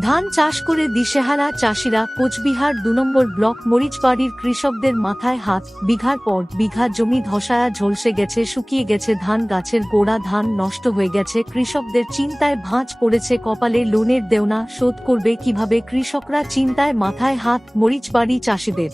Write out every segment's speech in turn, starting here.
ধান চাষ করে দিশেহারা চাষিরা কোচবিহার দু নম্বর ব্লক মরিচবাড়ির কৃষকদের মাথায় হাত, বিঘার পর বিঘা জমি ধসায়া ঝলসে গেছে, শুকিয়ে গেছে ধান গাছের গোড়া, ধান নষ্ট হয়ে গেছে, কৃষকদের চিন্তায় ভাঁজ পড়েছে কপালে লোনের দেওনা, শোধ করবে কীভাবে কৃষকরা চিন্তায় মাথায় হাত মরিচবাড়ি চাষিদের?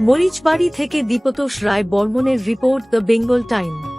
মরিচবাড়ি থেকে দীপতোষ রায় বর্মনের রিপোর্ট দ্য বেঙ্গল টাইম।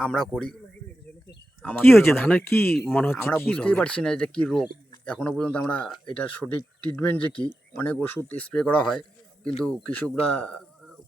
আমরা করি। কি হয়েছে? মানে ধানের কি মনে হচ্ছে? আমরা বুঝতেই পারছি না এটা কি রোগ। এখনও পর্যন্ত আমরা এটা সঠিক ট্রিটমেন্ট যে কি অনেক ওষুধ স্প্রে করা হয় কিন্তু কৃষকরা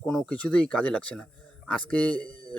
কোনো কিছুতেই কাজে লাগছে না। আজকে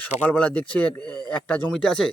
সকালবেলা দেখছে এক- একটা জমিতে আছে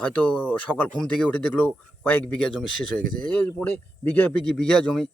হয়তো সকাল ঘুম থেকে উঠে দেখল কয়েক বিঘা জমি শেষ হয়ে গেছে। এরপরে বিঘা বিঘি বিঘা জমি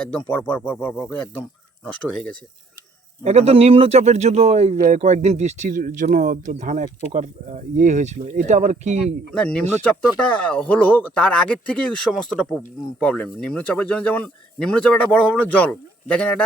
একদম পর পর পর পর পর করে একদম নষ্ট হয়ে গেছে। এটা তো নিম্নচাপের জন্য কয়েকদিন বৃষ্টির জন্য তো ধান এক প্রকার ইয়ে হয়েছিল। এটা আবার কি? না নিম্নচাপ তো একটা হলো তার আগের থেকেই সমস্তটা প্রবলেম নিম্নচাপের জন্য যেমন নিম্নচাপ একটা বড় প্রবলেম জল। দেখেন আহ,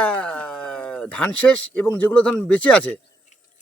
ধান শেষ এবং যেগুলো ধান বেঁচে আছে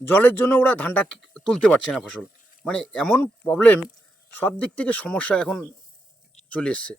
জলের জন্য ওরা ধানটা তুলতে পারছে না ফসল। মানে এমন প্রবলেম সব দিক থেকে সমস্যা এখন চলে এসছে।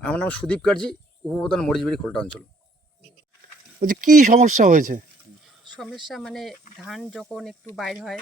আমার নাম সুদীপ কার্জি উপপ্রধান মরিচবাড়ি খোলটা অঞ্চল। বলছি কী সমস্যা হয়েছে? সমস্যা মানে ধান যখন একটু বাইর হয়,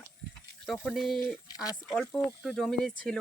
তখনই আস, অল্প একটু জমিনে ছিল।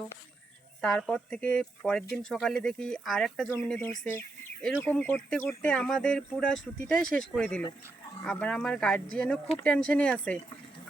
তারপর থেকে পরের দিন সকালে দেখি আর একটা জমিনে ধরছে। এরকম করতে করতে আমাদের পুরা সুতিটাই শেষ করে দিল। আবার আমার গার্জিয়ানও খুব টেনশনে আছে।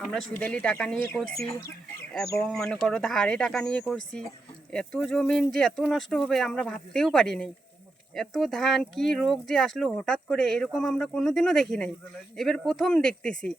আমরা সুদেলি টাকা নিয়ে করছি এবং মনে করো ধারে টাকা নিয়ে করছি। এত জমিন যে এত নষ্ট হবে, আমরা ভাবতেও পারিনি। এত ধান কি রোগ যে আসলো হঠাৎ করে এরকম আমরা কোনোদিনও দেখি নাই। এবার প্রথম দেখতেছি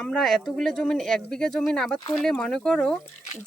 আমরা এতগুলো জমিন এক বিঘা জমিন আবাদ করলে মনে করো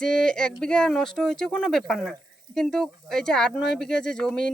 যে এক বিঘা নষ্ট হয়েছে কোনো ব্যাপার না। কিন্তু এই যে আট নয় বিঘা যে জমিন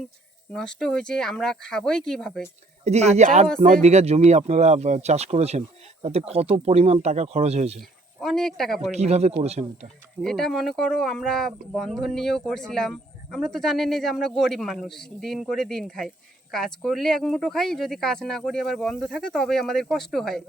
নষ্ট হয়েছে আমরা খাবোই কীভাবে? এই যে এই যে আট নয় বিঘা জমি আপনারা চাষ করেছেন তাতে কত পরিমাণ টাকা খরচ হয়েছে? অনেক টাকা পরিমাণ। কীভাবে করেছেন এটা? এটা মনে করো আমরা বন্ধন নিয়েও করছিলাম আমরা তো জানেনই যে আমরা গরিব মানুষ দিন করে দিন খাই। কাজ করলে এক মুঠো খাই যদি কাজ না করি আবার বন্ধ থাকে তবে আমাদের কষ্ট হয়।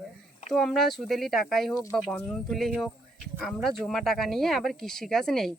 তো আমরা সুদেলি টাকাই হোক বা বন্ধন তুলেই হোক আমরা জমা টাকা নিয়ে আবার কৃষিকাজ নেই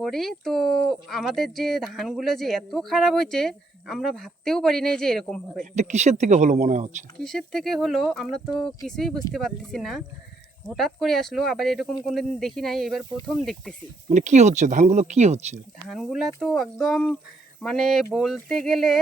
করি। তো আমাদের যে ধানগুলো যে এত খারাপ হয়েছে আমরা ভাবতেও পারি নাই যে এরকম হবে। কিসের থেকে হলো মনে হচ্ছে? কিসের থেকে হলো আমরা তো কিছুই বুঝতে পারতেছি না। হঠাৎ করে আসলো আবার এরকম কোনোদিন দেখি নাই এবার প্রথম দেখতেছি। মানে কি হচ্ছে? ধানগুলো কি হচ্ছে? ধানগুলা তো একদম মানে বলতে গেলে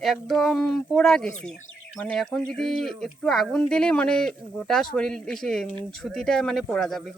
একদম পোড়া গেছে। মানে এখন যদি একটু আগুন দিলে মানে গোটা শরীর এসে ছুতিটা মানে পোড়া যাবে।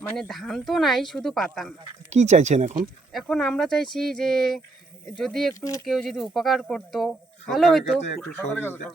মানে ধান তো নাই শুধু পাতা কি চাইছেন এখন? এখন আমরা চাইছি যে যদি একটু কেউ যদি উপকার করতো ভালো হতো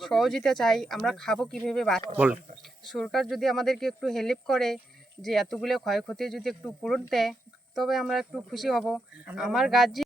সহযোগিতা চাই আমরা খাব কীভাবে বাচ্চা সরকার যদি আমাদেরকে একটু হেল্প করে যে এতগুলো ক্ষয়ক্ষতি যদি একটু পূরণ দেয় তবে আমরা একটু খুশি হব। আমার গার্জি